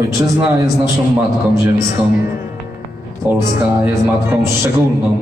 Ojczyzna jest naszą matką ziemską. Polska jest matką szczególną.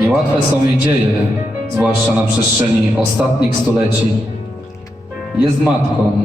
Niełatwe są jej dzieje, zwłaszcza na przestrzeni ostatnich stuleci. Jest matką,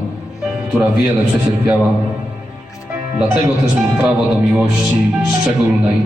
która wiele przecierpiała. Dlatego też ma prawo do miłości szczególnej.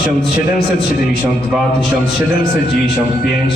1772-1795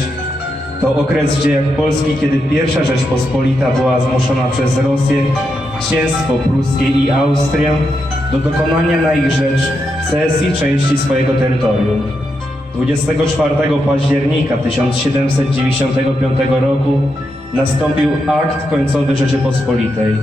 to okres w dziejach Polski, kiedy pierwsza Rzeczpospolita była zmuszona przez Rosję, Księstwo Pruskie i Austrię do dokonania na ich rzecz cesji części swojego terytorium. 24 października 1795 roku nastąpił akt końcowy Rzeczypospolitej.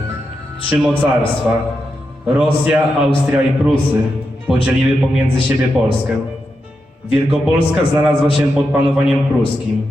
Trzy mocarstwa Rosja, Austria i Prusy podzieliły pomiędzy siebie Polskę. Wielkopolska znalazła się pod panowaniem pruskim.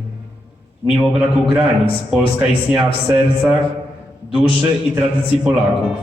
Mimo braku granic, Polska istniała w sercach, duszy i tradycji Polaków.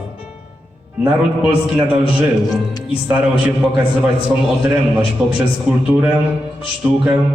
Naród polski nadal żył i starał się pokazywać swą odrębność poprzez kulturę, sztukę,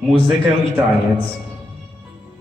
muzykę i taniec.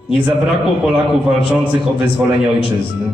Nie zabrakło Polaków walczących o wyzwolenie ojczyzny.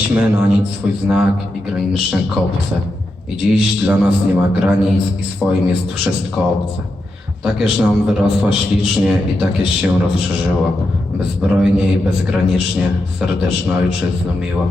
Przehandlowaliśmy na nic swój znak i graniczne kopce. I dziś dla nas nie ma granic i swoim jest wszystko obce. Takież nam wyrosła ślicznie i takież się rozszerzyła. Bezbrojnie i bezgranicznie, serdeczna ojczyzno miła.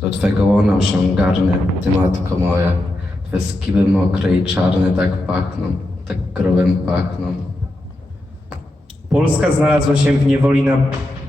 Do Twego łona się garnę, Ty matko moja. Twe skiby mokre i czarne tak pachną, tak grobem pachną. Polska znalazła się w niewoli na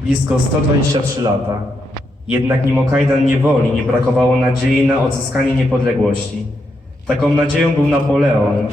blisko 123 lata. Jednak mimo kajdan niewoli nie brakowało nadziei na odzyskanie niepodległości. Taką nadzieją był Napoleon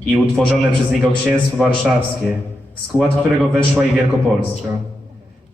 i utworzone przez niego księstwo warszawskie, w skład którego weszła i Wielkopolska.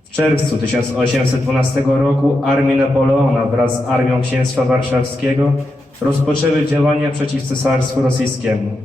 W czerwcu 1812 roku armie Napoleona wraz z armią księstwa warszawskiego rozpoczęły działania przeciw cesarstwu rosyjskiemu.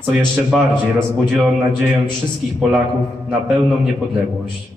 co jeszcze bardziej rozbudziło nadzieję wszystkich Polaków na pełną niepodległość.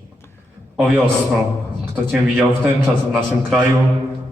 O wiosno, kto Cię widział w ten czas w naszym kraju,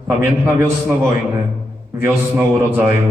pamiętna wiosno wojny, wiosno urodzaju.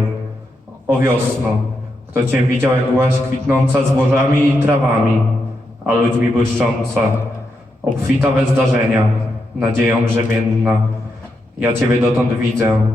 O wiosno, kto Cię widział, jak byłaś kwitnąca zbożami i trawami, a ludźmi błyszcząca, obfita we zdarzenia, nadzieją brzemienna. Ja Ciebie dotąd widzę,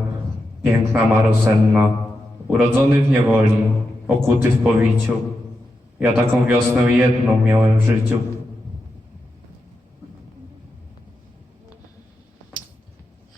piękna marosenna, urodzony w niewoli, okuty w powiciu. Ja taką wiosnę jedną miałem w życiu.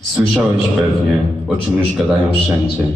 Słyszałeś pewnie, o czym już gadają wszędzie,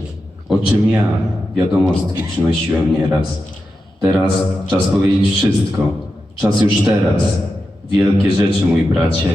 o czym ja wiadomostki przynosiłem nieraz. Teraz czas powiedzieć wszystko, czas już teraz. Wielkie rzeczy, mój bracie.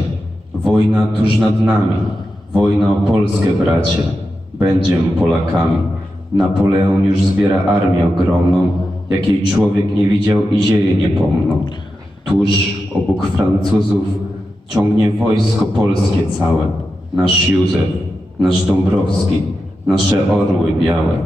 Wojna tuż nad nami, wojna o Polskę, bracie. Będziemy Polakami. Napoleon już zbiera armię ogromną, jakiej człowiek nie widział i dzieje nie pomną. Tuż obok Francuzów ciągnie wojsko polskie całe. Nasz Józef, nasz Dąbrowski, nasze orły białe.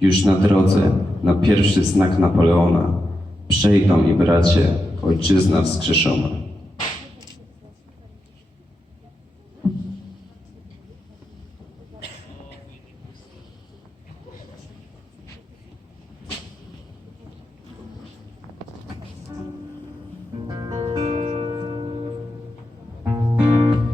Już na drodze, na pierwszy znak Napoleona. Przejdą mi bracie, ojczyzna wskrzeszona.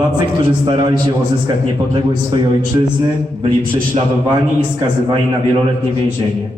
Polacy, którzy starali się uzyskać niepodległość swojej ojczyzny, byli prześladowani i skazywani na wieloletnie więzienie.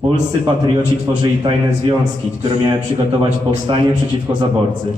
Polscy patrioci tworzyli tajne związki, które miały przygotować powstanie przeciwko zaborcy.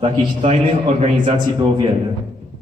Takich tajnych organizacji było wiele.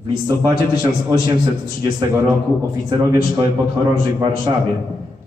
W listopadzie 1830 roku oficerowie Szkoły Podchorążych w Warszawie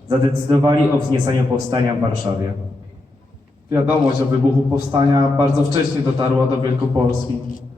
zadecydowali o wznieceniu powstania w Warszawie. Wiadomość o wybuchu powstania bardzo wcześnie dotarła do Wielkopolski.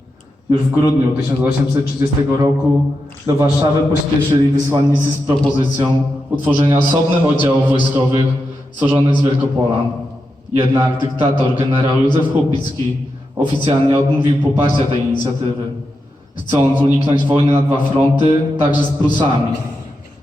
Już w grudniu 1830 roku do Warszawy pośpieszyli wysłannicy z propozycją utworzenia osobnych oddziałów wojskowych złożonych z Wielkopolan. Jednak dyktator generał Józef Chłopicki oficjalnie odmówił poparcia tej inicjatywy, chcąc uniknąć wojny na dwa fronty, także z Prusami.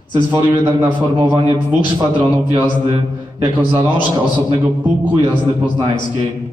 Zezwolił jednak na formowanie dwóch szwadronów jazdy jako zalążka osobnego pułku jazdy poznańskiej.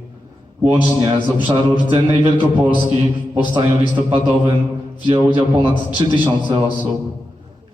Łącznie z obszaru rdzennej Wielkopolski w powstaniu listopadowym wzięło udział ponad 3000 osób.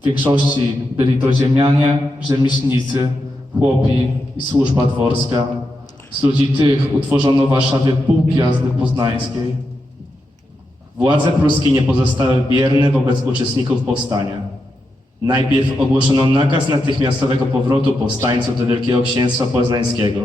W większości byli to ziemianie, rzemieślnicy, chłopi i służba dworska. Z ludzi tych utworzono w Warszawie pułk jazdy poznańskiej. Władze pruskie nie pozostały bierne wobec uczestników powstania. Najpierw ogłoszono nakaz natychmiastowego powrotu powstańców do Wielkiego Księstwa Poznańskiego.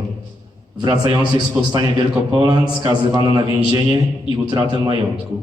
Wracających z powstania Wielkopolan skazywano na więzienie i utratę majątków.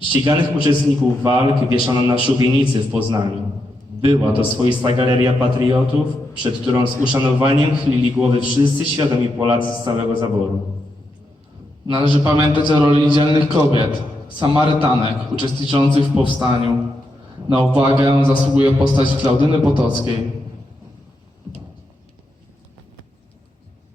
Ściganych uczestników walk wieszano na szubienicy w Poznaniu. Była to swoista galeria patriotów, przed którą z uszanowaniem chylili głowy wszyscy świadomi Polacy z całego zaboru. Należy pamiętać o roli dzielnych kobiet, Samarytanek, uczestniczących w powstaniu. Na uwagę zasługuje postać Klaudyny Potockiej.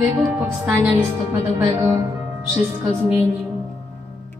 Wybuch powstania listopadowego wszystko zmienił.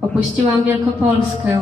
Opuściłam Wielkopolskę,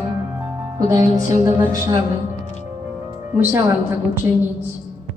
udając się do Warszawy. Musiałam tak uczynić.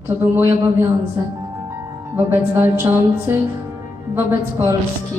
To był mój obowiązek. Wobec walczących, wobec Polski.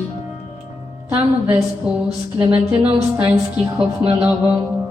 Tam wespół z Klementyną Stańskich-Hoffmanową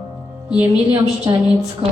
i Emilią Szczeniecką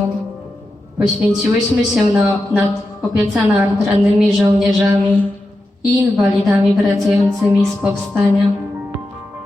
poświęciłyśmy się na, nad opiece nad rannymi żołnierzami i inwalidami wracającymi z powstania.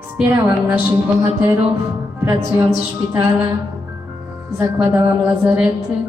Wspierałam naszych bohaterów, pracując w szpitalach, zakładałam lazarety,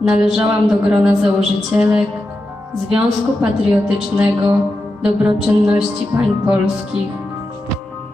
należałam do grona założycielek Związku Patriotycznego Dobroczynności Pań Polskich.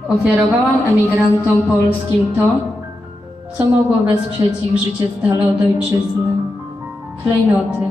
Ofiarowałam emigrantom polskim to, co mogło wesprzeć ich życie z dala od ojczyzny. Klejnoty.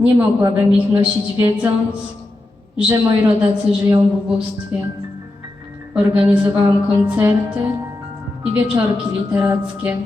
Nie mogłabym ich nosić wiedząc, że moi rodacy żyją w ubóstwie. Organizowałam koncerty i wieczorki literackie,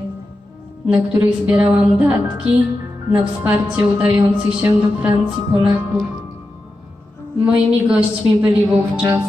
na których zbierałam datki na wsparcie udających się do Francji Polaków. Moimi gośćmi byli wówczas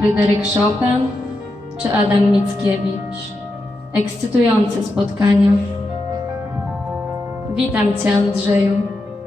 Fryderyk Chopin czy Adam Mickiewicz. Ekscytujące spotkania. Witam Cię, Andrzeju.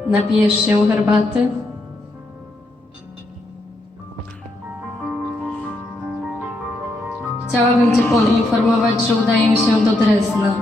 Napijesz się herbaty? Chciałabym Cię poinformować, że udaję się do Drezna,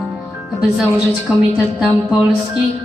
aby założyć Komitet Dam Polskich,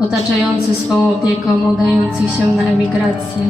otaczający swą opieką udających się na emigrację.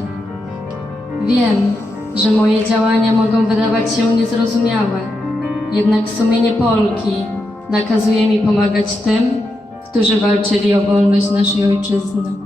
Wiem, że moje działania mogą wydawać się niezrozumiałe, jednak sumienie Polki nakazuje mi pomagać tym, którzy walczyli o wolność naszej ojczyzny.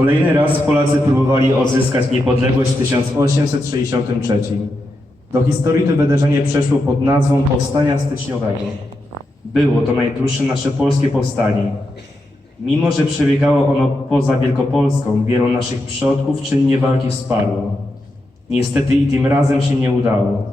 Kolejny raz Polacy próbowali odzyskać niepodległość w 1863. Do historii to wydarzenie przeszło pod nazwą Powstania Styczniowego. Było to najdłuższe nasze polskie powstanie. Mimo, że przebiegało ono poza Wielkopolską, wielu naszych przodków czynnie walki wsparło. Niestety i tym razem się nie udało.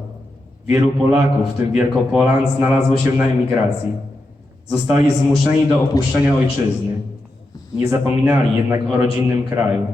Wielu Polaków, w tym Wielkopolan, znalazło się na emigracji. Zostali zmuszeni do opuszczenia ojczyzny. Nie zapominali jednak o rodzinnym kraju.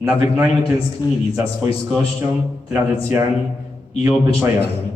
Na wygnaniu tęsknili za swojskością, tradycjami i obyczajami.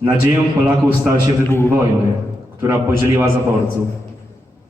Nadzieją Polaków stał się wybuch wojny, która podzieliła zaborców.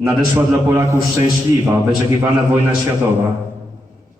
Nadeszła dla Polaków szczęśliwa, wyczekiwana wojna światowa.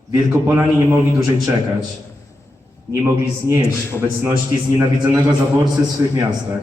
Wielkopolanie nie mogli dłużej czekać. Nie mogli znieść obecności znienawidzonego zaborcy w swych miastach.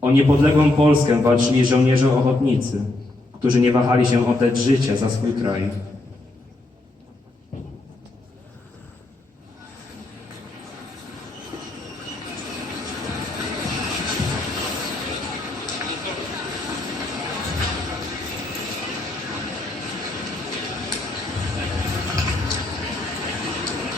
O niepodległą Polskę walczyli żołnierze ochotnicy, którzy nie wahali się oddać życia za swój kraj.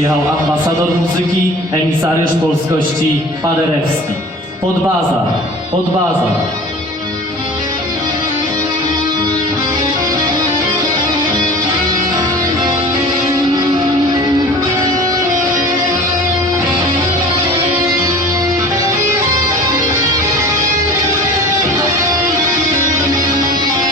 Przyjechał ambasador muzyki, emisariusz polskości Paderewski. Podbaza, podbaza.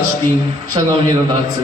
Rodaczki, szanowni rodacy.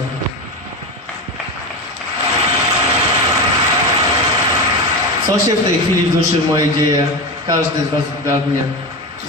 Co się w tej chwili w duszy mojej dzieje, każdy z was zgadnie.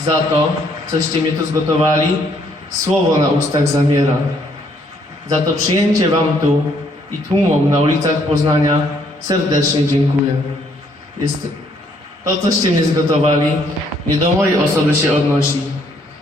Za to, coście mnie tu zgotowali, słowo na ustach zamiera. Za to przyjęcie wam tu i tłumom na ulicach Poznania serdecznie dziękuję. Jest to, coście mnie zgotowali, nie do mojej osoby się odnosi.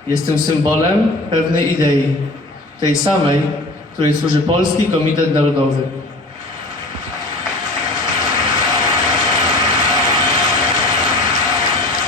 Jestem symbolem pewnej idei, tej samej, której służy Polski Komitet Narodowy.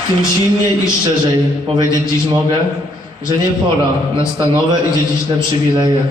Tym silniej i szczerzej powiedzieć dziś mogę, że nie pora na stanowe i dziedziczne przywileje.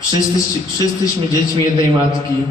Wszyscy, wszyscyśmy dziećmi jednej matki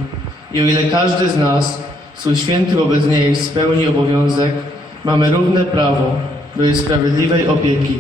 i o ile każdy z nas swój święty wobec niej spełni obowiązek, mamy równe prawo do jej sprawiedliwej opieki.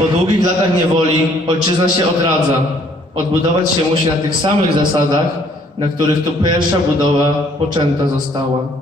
Po długich latach niewoli ojczyzna się odradza. Odbudować się musi na tych samych zasadach, na których tu pierwsza budowa poczęta została.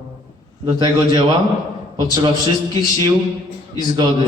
Do tego dzieła potrzeba wszystkich sił i zgody.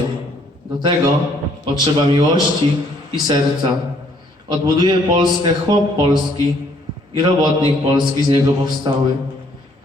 Do tego potrzeba miłości i serca. Odbuduje Polskę chłop polski i robotnik polski z niego powstały.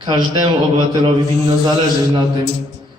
Każdemu obywatelowi winno zależeć na tym,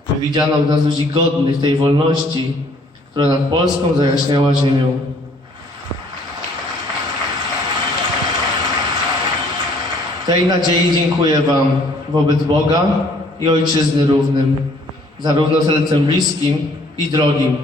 by widziano w nas ludzi godnych tej wolności, która nad Polską zajaśniała ziemią. Tej nadziei dziękuję Wam wobec Boga i Ojczyzny równym, zarówno sercem bliskim i drogim.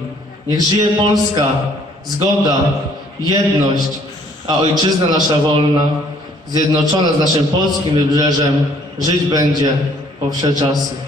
Niech żyje Polska, zgoda, jedność, a Ojczyzna nasza wolna, zjednoczona z naszym polskim wybrzeżem, żyć będzie po wsze czasy.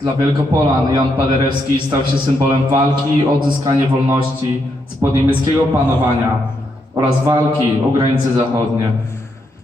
Dla Wielkopolan Jan Paderewski stał się symbolem walki o odzyskanie wolności spod niemieckiego panowania oraz walki o granice zachodnie.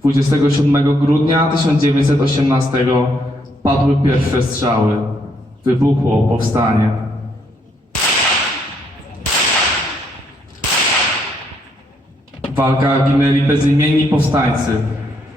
27 grudnia 1918 padły pierwsze strzały. Wybuchło powstanie. W walkach ginęli bezimienni powstańcy,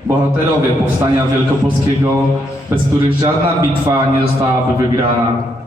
bohaterowie powstania wielkopolskiego, bez których żadna bitwa nie zostałaby wygrana.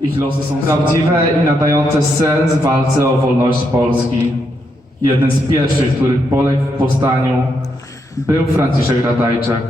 Ich losy są prawdziwe i nadające sens walce o wolność Polski. Jeden z pierwszych, których poległ w powstaniu, był Franciszek Radajczak.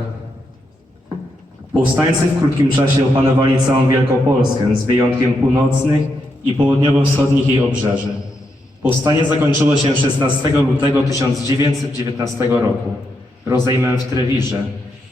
Powstańcy w krótkim czasie opanowali całą Wielkopolskę, z wyjątkiem północnych i południowo-wschodnich jej obrzeży. Powstanie zakończyło się 16 lutego 1919 roku rozejmem w Trewirze,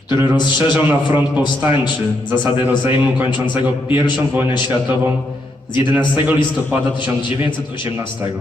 który rozszerzał na front powstańczy zasady rozejmu kończącego I wojnę światową z 11 listopada 1918.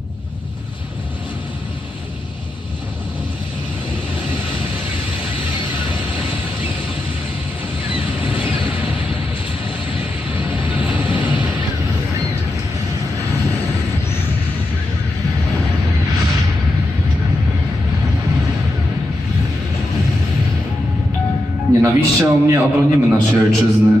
Nienawiścią nie obronimy naszej ojczyzny,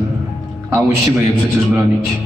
a musimy jej przecież bronić.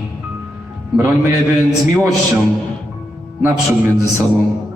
Brońmy jej więc miłością, naprzód między sobą.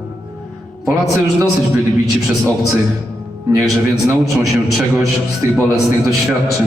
Polacy już dosyć byli bici przez obcych, niechże więc nauczą się czegoś z tych bolesnych doświadczeń.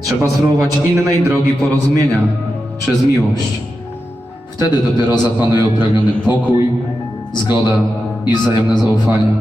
Trzeba spróbować innej drogi porozumienia, przez miłość. Wtedy dopiero zapanuje upragniony pokój, zgoda i wzajemne zaufanie.